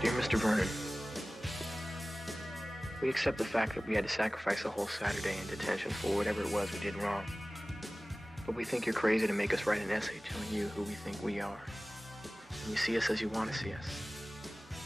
Dear Mr. Vernon, we accept the fact that we had to sacrifice a whole Saturday in detention for whatever it was we did wrong. But we think you're crazy to make us write an essay telling you who we think we are. And you see us as you want to see us.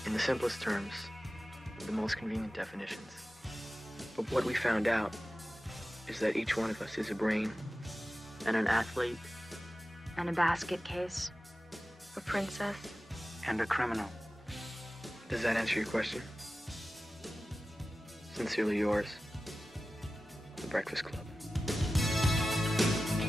In the simplest terms, the most convenient definitions. But what we found out is that each one of us is a brain and an athlete and a basket case, a princess, and a criminal. Does that answer your question? Sincerely yours, The Breakfast Club.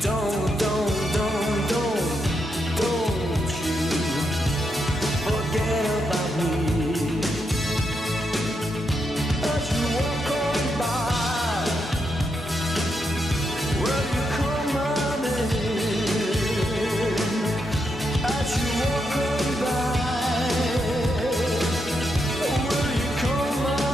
Don't, don't